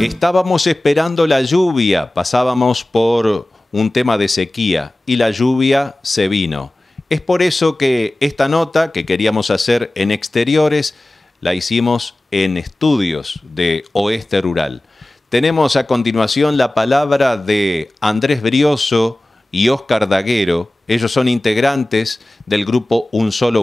Estábamos esperando la lluvia, pasábamos por un tema de sequía y la lluvia se vino. Es por eso que esta nota que queríamos hacer en exteriores la hicimos en estudios de Oeste Rural. Tenemos a continuación la palabra de Andrés Brioso y Oscar Daguero. Ellos son integrantes del grupo Un Solo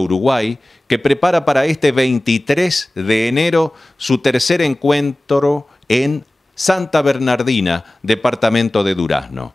Uruguay, que prepara para este 23 de enero su tercer encuentro en Santa Bernardina, departamento de Durazno.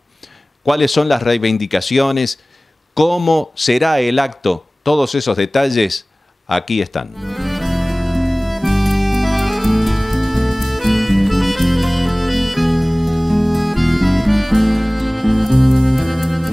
¿Cuáles son las reivindicaciones? ¿Cómo será el acto? Todos esos detalles aquí están.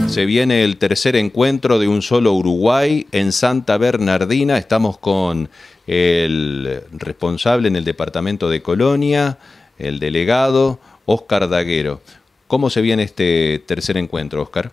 Se viene el tercer encuentro de un solo Uruguay en Santa Bernardina. Estamos con el responsable en el departamento de Colonia, el delegado, Oscar Daguero. ¿Cómo se viene este tercer encuentro, Oscar?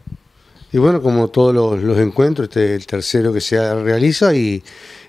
Y bueno, como todos los, encuentros, este es el tercero que se realiza y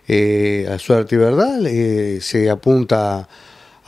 eh, a suerte y verdad eh, se apunta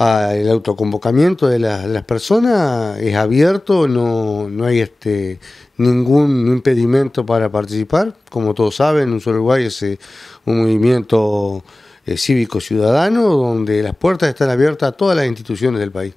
el autoconvocamiento de, las personas es abierto, no, no hay este, ningún impedimento para participar. Como todos saben, un Uruguay es eh, un movimiento eh, cívico-ciudadano donde las puertas están abiertas a todas las instituciones del país.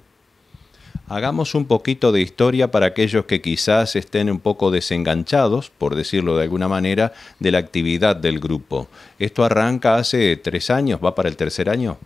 Hagamos un poquito de historia para aquellos que quizás estén un poco desenganchados, por decirlo de alguna manera, de la actividad del grupo. ¿Esto arranca hace tres años? ¿Va para el tercer año?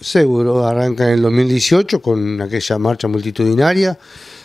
Seguro, arranca en el 2018 con aquella marcha multitudinaria,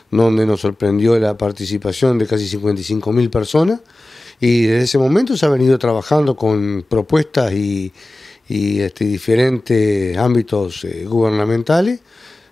donde nos sorprendió la participación de casi 55.000 personas, y desde ese momento se ha venido trabajando con propuestas y, este, diferentes ámbitos eh, gubernamentales,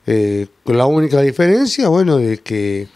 eh, con la única diferencia, bueno, de que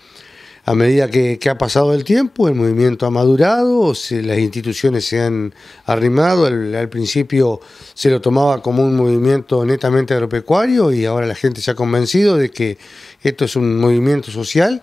a medida que, ha pasado el tiempo, el movimiento ha madurado, las instituciones se han arrimado, al, principio se lo tomaba como un movimiento netamente agropecuario y ahora la gente se ha convencido de que esto es un movimiento social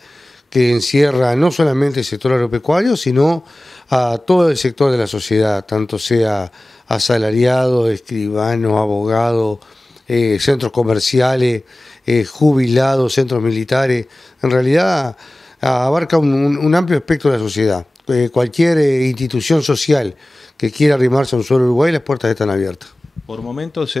que encierra no solamente el sector agropecuario, sino a todo el sector de la sociedad, tanto sea asalariado, escribano, abogado, eh, centros comerciales, eh, jubilados, centros militares. En realidad abarca un, amplio espectro de la sociedad. Eh, cualquier eh, institución social que quiera arrimarse a un solo Uruguay, las puertas están abiertas. Por momentos se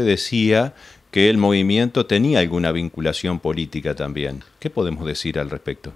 decía que el movimiento tenía alguna vinculación política también. ¿Qué podemos decir al respecto?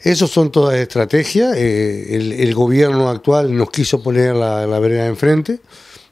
Esos son todas estrategias. Eh, el, gobierno actual nos quiso poner la, la vereda enfrente.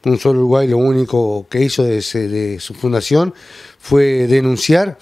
Un solo Uruguay lo único que hizo desde su fundación fue denunciar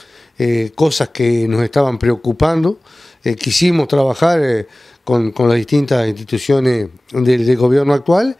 cosas que nos estaban preocupando eh, quisimos trabajar eh, con, las distintas instituciones del, gobierno actual,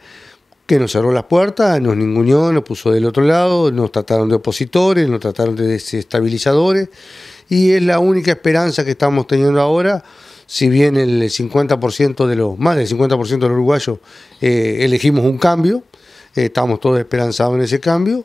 que nos cerró las puertas, nos ninguneó, nos puso del otro lado, nos trataron de opositores, nos trataron de desestabilizadores, y es la única esperanza que estamos teniendo ahora, si bien el 50% de los, más del 50% de los uruguayos eh, elegimos un cambio, estamos todos esperanzados en ese cambio,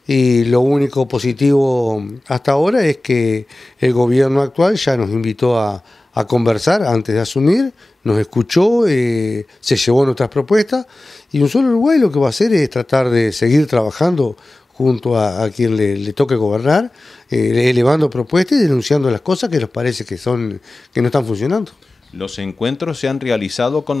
y lo único positivo hasta ahora es que el gobierno actual ya nos invitó a, a conversar antes de asumir, nos escuchó, eh, se llevó nuestras propuestas y un solo Uruguay lo que va a hacer es tratar de seguir trabajando junto a, quien le, toque gobernar, eh, elevando propuestas y denunciando las cosas que nos parece que, son, que no están funcionando. Los encuentros se han realizado con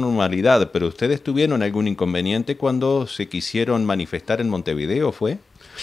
normalidad, pero ustedes tuvieron algún inconveniente cuando se quisieron manifestar en Montevideo, ¿fue?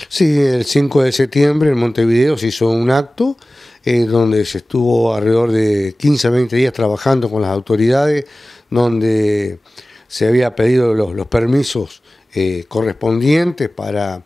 Sí, el 5 de septiembre en Montevideo se hizo un acto eh, donde se estuvo alrededor de 15 a 20 días trabajando con las autoridades, donde se había pedido los, permisos eh, correspondientes para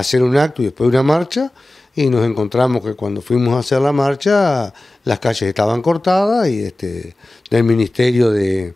hacer un acto y después una marcha, y nos encontramos que cuando fuimos a hacer la marcha las calles estaban cortadas y este, del Ministerio de,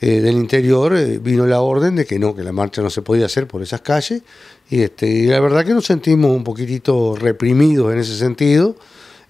eh, del Interior vino la orden de que no, que la marcha no se podía hacer por esas calles, y, este, y la verdad que nos sentimos un poquitito reprimidos en ese sentido,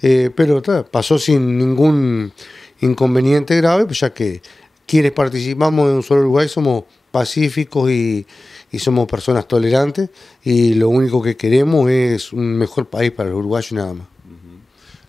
eh, pero pasó sin ningún inconveniente grave, pues ya que quienes participamos en un solo Uruguay somos pacíficos y, somos personas tolerantes y lo único que queremos es un mejor país para los uruguayos y nada más.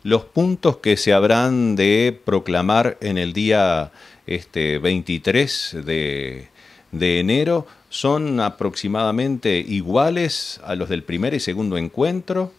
Los puntos que se habrán de proclamar en el día este, 23 de, de enero son aproximadamente iguales a los del primer y segundo encuentro.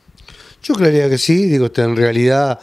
Yo creería que sí, digo, en realidad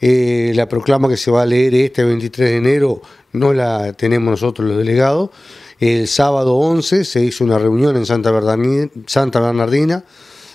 eh, la proclama que se va a leer este 23 de enero no la tenemos nosotros los delegados. El sábado 11 se hizo una reunión en Santa Bernardina, Santa Bernardina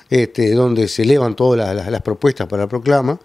este, donde se elevan todas las, propuestas para la proclama.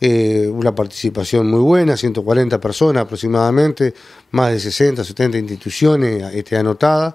Eh, una participación muy buena, 140 personas aproximadamente, más de 60, 70 instituciones este, anotadas,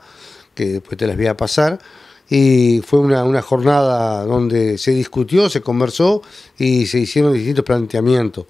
que después te las voy a pasar. Y fue una, una jornada donde se discutió, se conversó y se hicieron distintos planteamientos.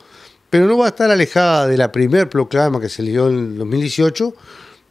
Pero no va a estar alejada de la primer proclama que se dio en 2018,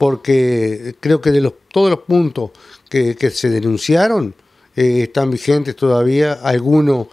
porque creo que de todos los puntos que, que se denunciaron, eh, están vigentes todavía, algunos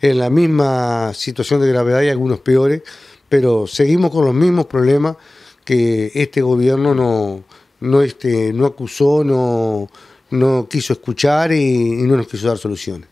en la misma situación de gravedad y algunos peores, pero seguimos con los mismos problemas que este gobierno no, no, este, no acusó, no, no quiso escuchar y no nos quiso dar soluciones.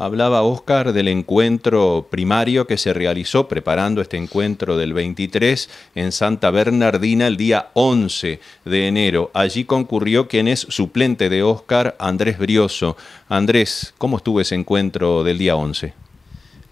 Hablaba Oscar del encuentro primario que se realizó preparando este encuentro del 23 en Santa Bernardina el día 11 de enero. Allí concurrió quien es suplente de Oscar, Andrés Brioso. Andrés, ¿cómo estuvo ese encuentro del día 11?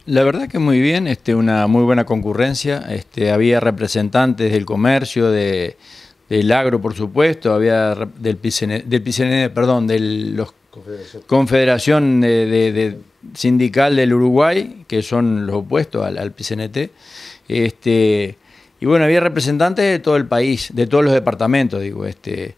La verdad que muy bien, este, una muy buena concurrencia. Este, había representantes del comercio, de, del agro, por supuesto, había del del perdón, de los Confederación, de, Sindical del Uruguay, que son los opuestos al, al PCNT. Este, y bueno, había representantes de todo el país, de todos los departamentos, digo. Este,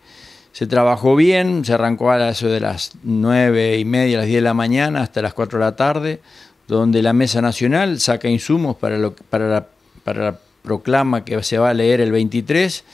se trabajó bien, se arrancó a eso de las nueve y media, las 10 de la mañana hasta las 4 de la tarde, donde la Mesa Nacional saca insumos para, lo, para la proclama que se va a leer el 23.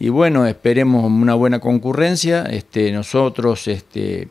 Y bueno, esperemos una buena concurrencia. Este, nosotros este,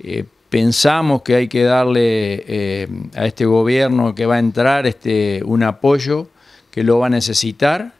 eh, pensamos que hay que darle eh, a este gobierno que va a entrar este, un apoyo que lo va a necesitar,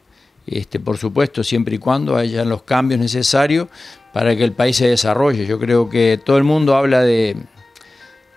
este, por supuesto, siempre y cuando haya los cambios necesarios para que el país se desarrolle. Yo creo que todo el mundo habla de,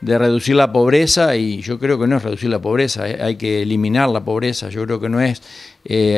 reducir la pobreza y yo creo que no es reducir la pobreza, eh, hay que eliminar la pobreza. Yo creo que no es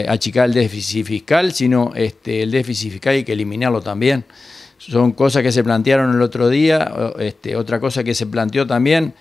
achicar el déficit fiscal, sino este, el déficit fiscal hay que eliminarlo también son cosas que se plantearon el otro día, este, otra cosa que se planteó también,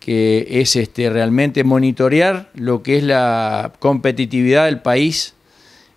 que es este, realmente monitorear lo que es la competitividad del país,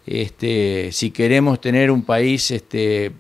este, si queremos tener un país este,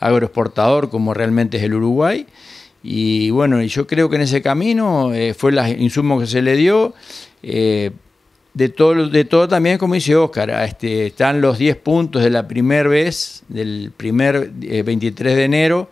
agroexportador como realmente es el Uruguay. Y bueno, yo creo que en ese camino eh, fue el insumo que se le dio. Eh, de todo, de todo también, como dice Oscar, este, están los 10 puntos de la primera vez, del primer 23 eh, de enero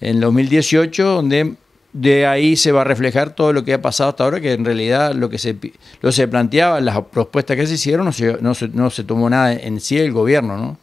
en 2018, donde de ahí se va a reflejar todo lo que ha pasado hasta ahora, que en realidad lo que se, lo se planteaba, las propuestas que se hicieron, no se, no se, no se tomó nada en sí el gobierno, ¿no?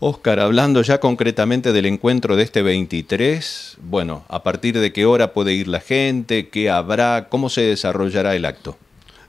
Oscar, hablando ya concretamente del encuentro de este 23, bueno, ¿a partir de qué hora puede ir la gente? ¿Qué habrá? ¿Cómo se desarrollará el acto?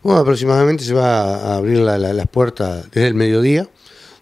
Bueno, aproximadamente se va a abrir las puertas desde el mediodía,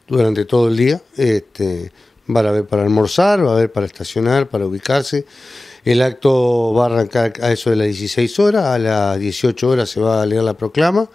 durante todo el día. Este, va a haber para almorzar, va a haber para estacionar, para ubicarse. El acto va a arrancar a eso de las 16 horas, a las 18 horas se va a leer la proclama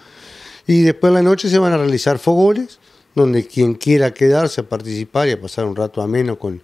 y después en la noche se van a realizar fogones, donde quien quiera quedarse a participar y a pasar un rato ameno con,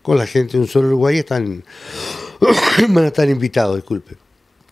con la gente de un solo Uruguay están, van a estar invitados, disculpe.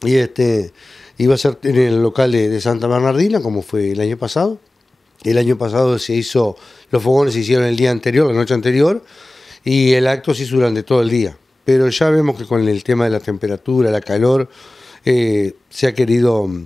Y este Iba a ser en el local de, Santa Bernardina, como fue el año pasado. El año pasado se hizo, los fogones se hicieron el día anterior, la noche anterior, y el acto se hizo durante todo el día. Pero ya vemos que con el tema de la temperatura, la calor, eh, se ha querido mm,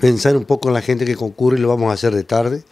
pensar un poco en la gente que concurre y lo vamos a hacer de tarde.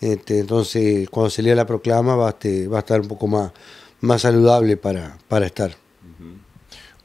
Este, entonces, cuando se lea la proclama, va a, este, va a estar un poco más, más saludable para, para estar.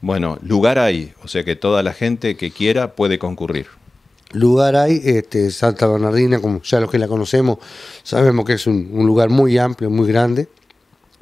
Bueno, lugar hay, o sea que toda la gente que quiera puede concurrir. Lugar hay, este, Santa Bernardina, como ya los que la conocemos, sabemos que es un, lugar muy amplio, muy grande.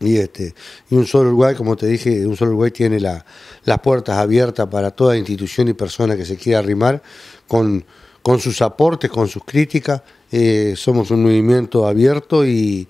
Y, este, y un solo Uruguay, como te dije, un solo Uruguay tiene las puertas abiertas para toda institución y persona que se quiera arrimar con, con sus aportes, con sus críticas. Eh, somos un movimiento abierto y,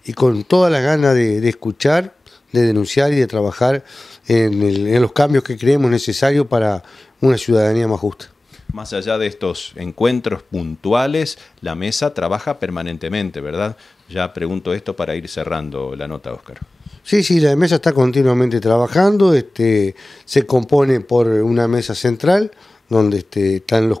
con toda la ganas de escuchar, de denunciar y de trabajar en, los cambios que creemos necesarios para una ciudadanía más justa. Más allá de estos encuentros puntuales, la mesa trabaja permanentemente, ¿verdad? Ya pregunto esto para ir cerrando la nota, Oscar. Sí, sí, la mesa está continuamente trabajando, este, se compone por una mesa central, donde este, están los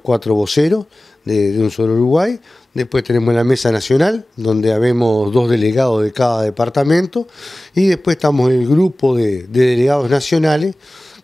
cuatro voceros de, un solo Uruguay. Después tenemos la mesa nacional, donde habemos dos delegados de cada departamento. Y después estamos el grupo de, delegados nacionales,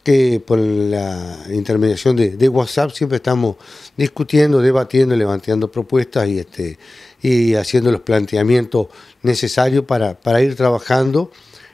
que por la intermediación de, WhatsApp siempre estamos discutiendo, debatiendo, levantando propuestas y, este, y haciendo los planteamientos necesarios para, para ir trabajando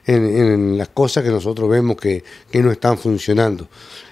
en, las cosas que nosotros vemos que, que no están funcionando.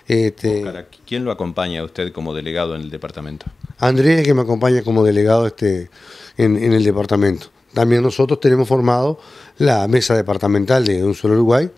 Este, ¿Quién lo acompaña a usted como delegado en el departamento? Andrés, que me acompaña como delegado este, en, el departamento. También nosotros tenemos formado la mesa departamental de Un Solo Uruguay,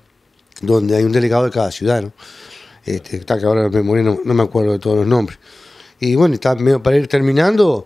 donde hay un delegado de cada ciudad. Este, está que ahora me no, no, me acuerdo de todos los nombres. Y bueno, está medio para ir terminando,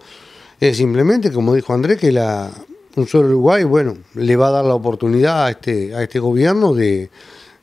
es simplemente, como dijo Andrés, que la Un Solo Uruguay, bueno, le va a dar la oportunidad a este, a este gobierno de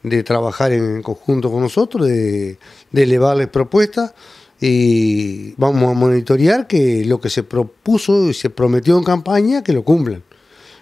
de trabajar en conjunto con nosotros, de, elevarles propuestas y vamos a monitorear que lo que se propuso y se prometió en campaña, que lo cumplan.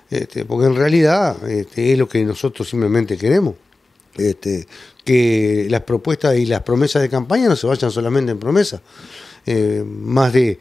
Este, porque en realidad este, es lo que nosotros simplemente queremos. Este, que las propuestas y las promesas de campaña no se vayan solamente en promesas. Eh, más de,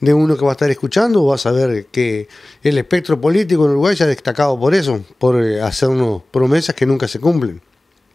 de, uno que va a estar escuchando va a saber que el espectro político en Uruguay se ha destacado por eso, por eh, hacernos promesas que nunca se cumplen.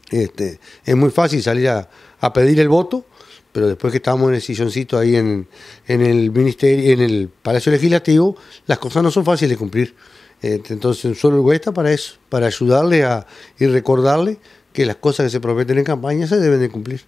Este, es muy fácil salir a, pedir el voto, pero después que estamos en el silloncito ahí en, el ministerio, en el Palacio Legislativo, las cosas no son fáciles de cumplir. Este, entonces, solo Uruguay está para eso, para ayudarle a, y recordarle que las cosas que se prometen en campaña se deben de cumplir.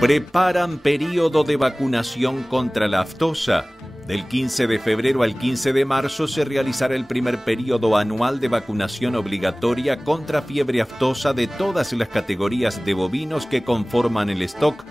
preparan periodo de vacunación contra la aftosa. Del 15 de febrero al 15 de marzo se realizará el primer periodo anual de vacunación obligatoria contra fiebre aftosa de todas las categorías de bovinos que conforman el stock.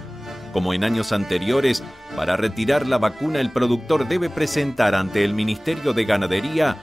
Como en años anteriores, para retirar la vacuna el productor debe presentar ante el Ministerio de Ganadería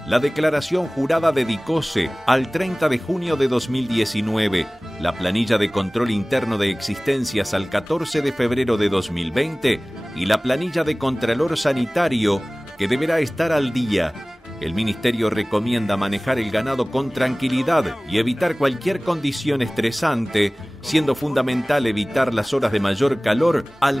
la declaración jurada dedicóse al 30 de junio de 2019, la planilla de control interno de existencias al 14 de febrero de 2020 y la planilla de Contralor Sanitario que deberá estar al día. El Ministerio recomienda manejar el ganado con tranquilidad y evitar cualquier condición estresante, siendo fundamental evitar las horas de mayor calor al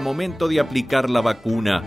momento de aplicar la vacuna.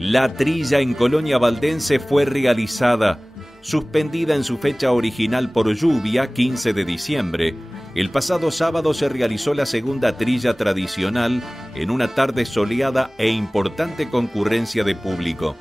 La trilla en Colonia Valdense fue realizada, suspendida en su fecha original por lluvia, 15 de diciembre. El pasado sábado se realizó la segunda trilla tradicional en una tarde soleada e importante concurrencia de público.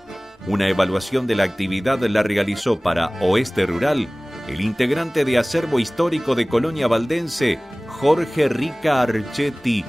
Una evaluación de la actividad la realizó para Oeste Rural el integrante de Acervo Histórico de Colonia Valdense, Jorge Rica Archetti.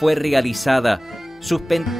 Fue realizada suspendida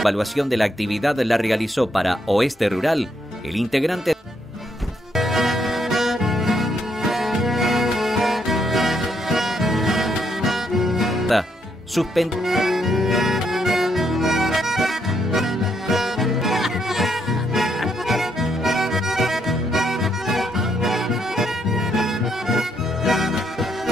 evaluación de la actividad la realizó para Oeste Rural el integrante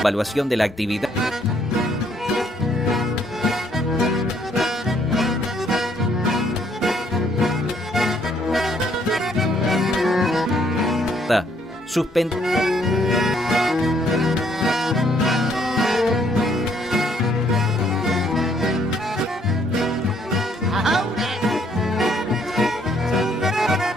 evaluación de la actividad suspend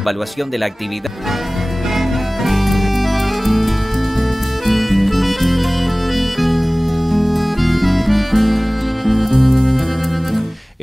evaluación de la actividad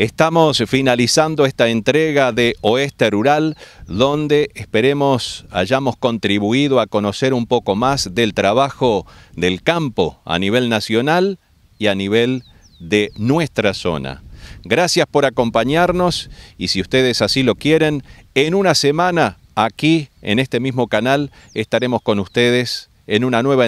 Estamos finalizando esta entrega de Oeste Rural, donde esperemos hayamos contribuido a conocer un poco más del trabajo del campo a nivel nacional y a nivel de nuestra zona. Gracias por acompañarnos y si ustedes así lo quieren, en una semana aquí en este mismo canal estaremos con ustedes en una nueva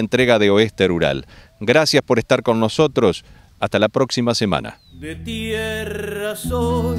entrega de Oeste Rural. Gracias por estar con nosotros. Hasta la próxima semana. De tierra soy,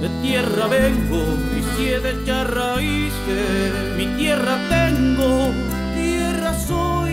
de tierra vengo, y si de echar raíces, mi tierra tengo, tierra soy,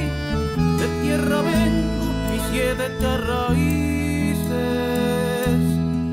de tierra vengo y si he de echar raíces,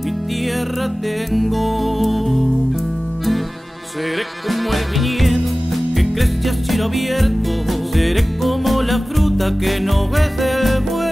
mi tierra tengo. Seré como el viñedo que crece a cielo abierto, seré como la fruta que no ves del huerto,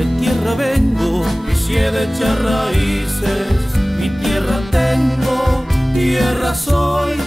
de tierra vengo y si he de echar raíces, mi tierra tengo, tierra soy,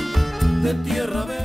de tierra vengo.